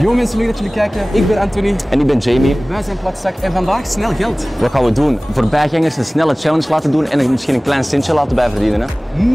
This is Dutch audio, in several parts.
Yo mensen, leuk dat jullie kijken. Ik ben Anthony. En ik ben Jamie. Wij zijn Platzak en vandaag snel geld. Wat gaan we doen? Voorbijgangers een snelle challenge laten doen en er misschien een klein centje laten bij verdienen. Hè?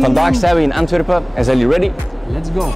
Vandaag zijn we in Antwerpen en zijn jullie ready? Let's go.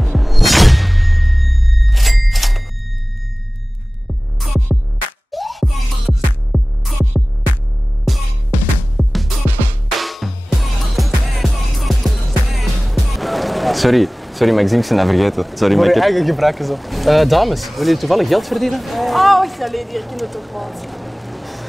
Sorry, sorry, maar ik denk ze dat vergeten. Sorry, maar ik heb... eigen gebruiken zo. Eh, dames, willen jullie toevallig geld verdienen? Oh, wacht, alleen die herkennen toch wel.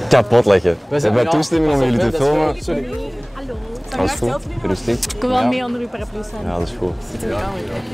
kapot leggen. We zijn- hebben ja, toestemming om jullie te filmen. Sorry. Hallo. Dat is goed. Rustig. Ik wil wel mee onder uw paraplu staan. Ja, dat is goed.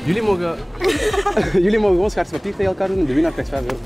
Jullie mogen, jullie mogen gewoon schaars papier tegen elkaar doen. De winnaar krijgt 5 euro.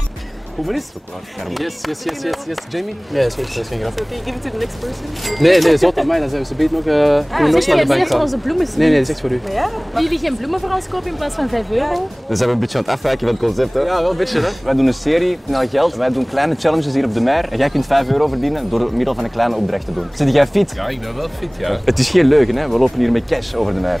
Is het? Yes, yes, yes, yes, yes. Jamie? Nee, dat is goed. Dat is geen grap. Oké, give it to the next person. Nee, nee, zot aan mij. Dan zijn we zo beet nog, uh, we nog jij de bank gaan. onze bloemen Nee, nee, dat is echt voor u. Ja? Willen jullie geen bloemen voor ons kopen in plaats van 5 euro? Dus zijn we een beetje aan het afwijken van het concept. Hè? Ja, wel een beetje hè. Wij doen een serie, snel geld. Wij doen kleine challenges hier op de Meer. En jij kunt 5 euro verdienen door middel van een kleine opdracht te doen. Zit jij fit? Ja, ik ben wel fit, ja. Het is geen leugen, hè? we lopen hier met cash over de Meer.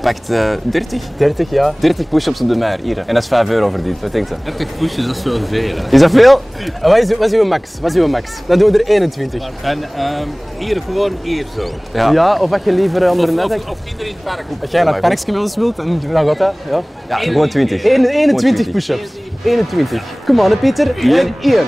Pakt eh 30? 30 ja. 30 push-ups op de Meer, hier. En dat is 5 euro verdiend. Wat denkt u? 30 pushes, dat is wel veel. Hè. Is dat veel? En wat is, wat is uw max? Wat is uw max? Dan doen we er 21. En ehm, hier gewoon, hier zo. Ja. Ja, of wat je liever eh, onder Of, de net of, hebt. of iedereen in het park. Als jij naar het parkje wil wilt, dan dan gaat dat. Ja. Ja, gewoon 20. 21 push-ups. 21. Kom aan, hè, Pieter. En 1.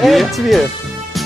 En 2.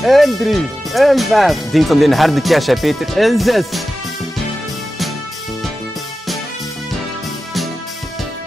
En 3. En 5. Dient aan die harde cash, hè Peter? En 6.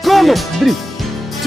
Kom op. 3.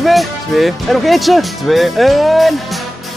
2. 2, En nog eentje. 2. En...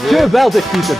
Geweldig, Pieter.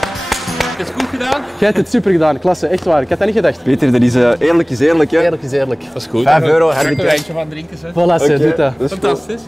Is het goed gedaan? Jij hebt het super gedaan. Klasse, echt waar. Ik had dat niet gedacht. Peter, dat is eh, eerlijk is eerlijk, hè? Eerlijk is eerlijk. Dat is goed. 5 euro, harde ik een wijntje van drinken, zeg. Voilà, ze doet dat. dat. Fantastisch.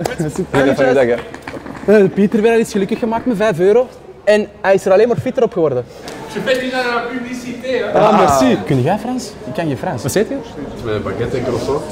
Hele fijne dag, hè? Eh, Pieter iets gelukkig gemaakt met 5 euro. En hij is er alleen maar fitter op geworden. Je bent hier naar la publicité, hè? Ah, merci. Kun jij Frans? Ik kan je Frans. Wat zit je? Met baguette en croissant.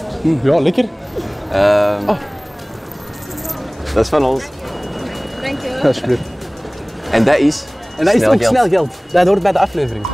Ja, lekker. Ehm, Dat is van ons. Dank je. Alsjeblieft. En dat is En dat is snel ook geld. snel geld. Dat hoort bij de aflevering.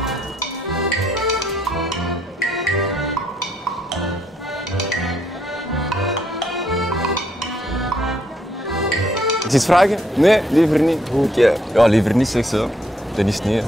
Is iets vragen? Nee, liever niet. Oké. Ja, liever niet, zeg zo. Dat is niet.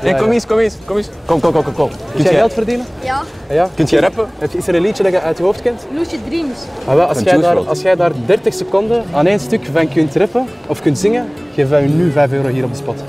Hey, kom eens, kom eens, kom eens. Kom, kom, kom, kom. kom. Kun Kunt jij geld verdienen? Ja. Ja. kunt jij rappen? Heb je, is er een liedje dat je uit je hoofd kent? Lucid Dreams. Ah, wel, als, jij daar, als jij daar 30 seconden aan één stuk van kunt rappen of kunt zingen, geven wij u nu 5 euro hier op de spot.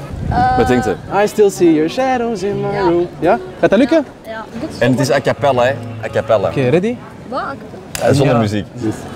Wat denkt u? I still see your shadows in my Ja. room. Ja? Gaat dat lukken? Ja. Goed. En het is a cappella, hè? A cappella. Oké, ready? Wat? Eh, Zonder Ja. muziek.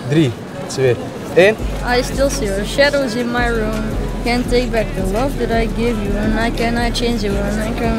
3, 2, 1. I still see your shadows in my room. I can't take back the love that I give you, and I cannot change it when I can.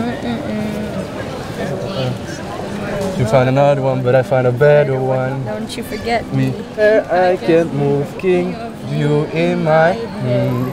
You find another one, but I find a better one. Don't you forget Me, me. where I can't move, king, you in my mm,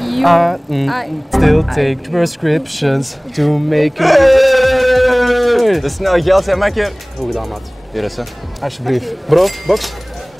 You. I mm, I- still take prescriptions to make you. De snel geld zijn makker. Goed gedaan, maat. Hier is hè. Alsjeblieft. Bro, box.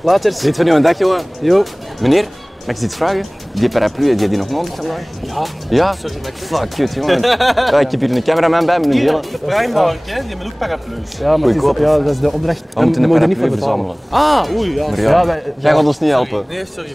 Later. Niet van u een dag, jongen. Yo. Meneer, mag ik eens iets vragen? Die paraplu, heb je die nog nodig vandaag? Ja. Ja? Fuck, kut, jongen. Ja, ik heb hier een cameraman bij met een hele. Primark, hè? Die hebben ook paraplu's. Ja, maar het is, ja, dat is de opdracht. We moeten niet paraplu voor betalen. verzamelen. Ah, oei, ja. Maar ja, Ja, wij, jij gaat ons niet helpen. Nee, sorry.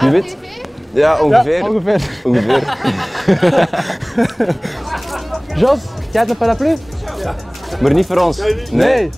Je weet? Ja, ongeveer. Ja, ongeveer. Ongeveer. Jos, jij hebt een paraplu? Maar niet voor ons. Nee.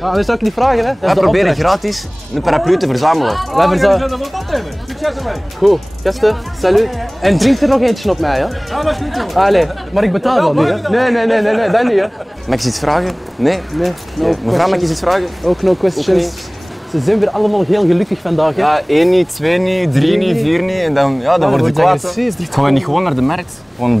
Ah, anders zou ik niet vragen, hè. Wij proberen opdracht. gratis een paraplu te verzamelen. Wij verza- dat wat hebben. Succes ermee. Goed, gasten, salut. En drink er nog eentje op mij, hè? Ja, dat is goed, joh. Allee, maar ik betaal wel niet, hè? Nee, nee, nee, nee, nee, dat niet, hè? Mag ik eens iets vragen? Nee? Nee, no Mevrouw, mag ik iets vragen? Ook no questions. niet. Ze zijn weer allemaal heel gelukkig vandaag, hè? Ja, één niet, twee niet, drie Drie niet, niet. vier niet. En dan, ja, dan wordt kwaad. hij hè. precies. Gaan we niet gewoon naar de markt? Gewoon op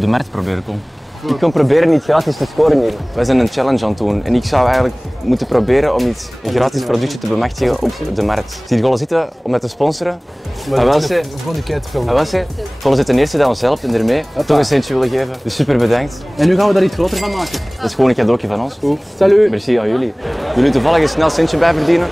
de markt proberen, kom. Ik kan proberen niet gratis te scoren hier. Wij zijn een challenge aan het doen en ik zou eigenlijk moeten proberen om iets, een gratis productje te bemachtigen op de markt. Zie je gewoon zitten om het te sponsoren? Maar wel, dat ze- is Gewoon die kei te En filmen. wat zei? Volgens het de eerste dat ons helpt en ermee toch een centje willen geven. Dus super bedankt. En nu gaan we daar iets groter van maken. Dat is gewoon een cadeautje van ons. Goed. Salut. Merci aan jullie. Jullie toevallig een snel centje bij verdienen?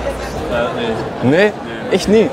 nee. Nee? Echt niet?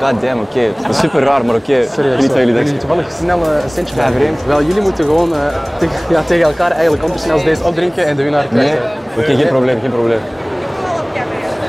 God damn, oké. Dat is super raar, maar oké. Sorry, Niet van jullie dat dat ik toevallig snel een centje Ja, bij vreemd. Wel, jullie moeten gewoon eh, tegen, ja, tegen elkaar eigenlijk ondersnel deze opdrinken en de winnaar krijgt. Nee? Oké, geen probleem, geen probleem.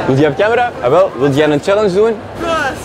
Wil jij op camera? Ah, wel, wil jij een challenge doen? Ik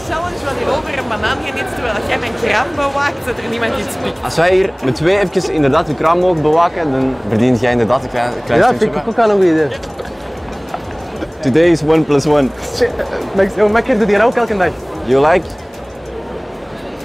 challenge van hierover een banaan gaan eten terwijl jij mijn kraam bewaakt, zodat er niemand iets pikt. Als wij hier met twee even inderdaad de kraam mogen bewaken, dan verdient jij inderdaad een klein, klein Ja, stukje vind ik ook wel een goed idee. Today is one plus one. Max, oh, Makker doet hier ook elke dag. You like?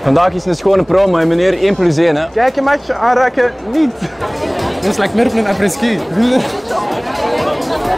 Vandaag is een schone promo, hè, meneer 1 plus 1. Hè. Kijken, Max, aanraken, niet. Dat is like Murphy en après-ski.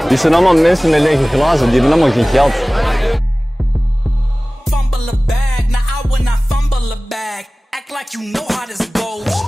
Dit zijn allemaal mensen met lege glazen, die hebben allemaal geen geld. fumble a bag. Now I will not fumble a bag. Act like you know how this goes.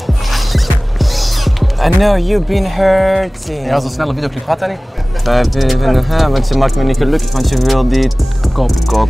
I know you've been hurting. Ja, zo'n snelle videoclip had dat niet. Even, hè, want ze maakt me niet gelukkig, want je wil die kop, kok.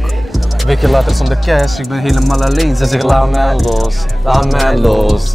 Een week later zonder cash, ik ben helemaal alleen. Ze zeggen Laat mij los, laat mij los.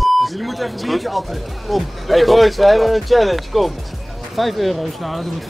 Hey boys, we hebben een challenge, kom. 5 euro's, nou dat doen we het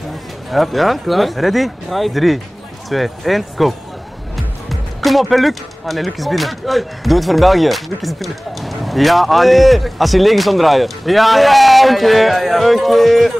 graag. Ja, klaar. Ready? 3, 2, 1, go. Kom op, hè, Luc. Ah nee, Luc is binnen. Doe het voor België. Luc is binnen. Ja, Ali. Als hij leeg is, omdraaien. Ja, ja, Oké, ja, ja, ja. oké.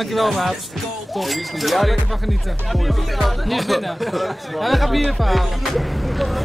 Dankjewel maat. Top. Ja, lekker van genieten. Hier is binnen. Ja, dan gaan we hier verhalen.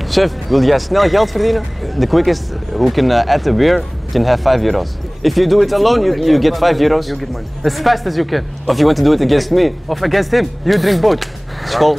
Chef, wil jij snel geld verdienen? The quickest who can uh, add the beer can have 5 euros. If you do it alone, you, you get 5 euros. You get money. As fast as you can. Of you want to do it against me. Of against him. You drink both. School.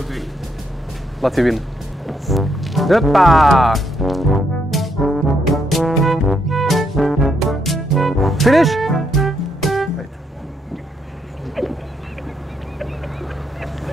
Laat hij winnen. Hoppa. Finish.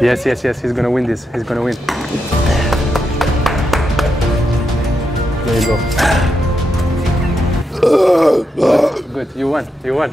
Yes, yes, yes. He's gonna win this. He's gonna win. There you go. Good. You won. You won.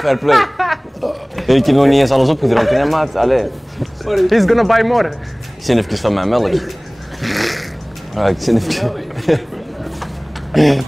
Fair play. Ik heb nog niet eens alles opgedronken, hè maat? Allee. He's gonna buy more. Ik zin even van mijn melk. Ah, ik zin even... Ik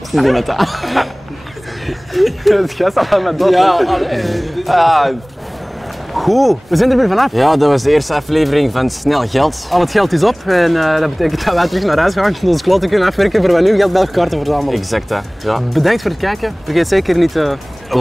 Goed. We zijn er weer vanaf. ja, dat was de eerste aflevering van Snel Geld. Al het geld is op en eh, dat betekent dat wij terug naar huis gaan om ons kloten kunnen afwerken voor wat nieuw geld bij elkaar te verzamelen. Exact, hè. Ja. Bedankt voor het kijken. Vergeet zeker niet eh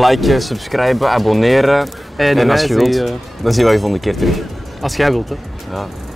Liken, subscriben, abonneren. en, En als wij je wilt, zien, eh, dan zien we je volgende keer terug. als jij wilt, hè.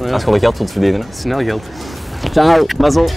Ja. Als je al geld wilt verdienen. Hè. Snel geld. Ciao, mazzel.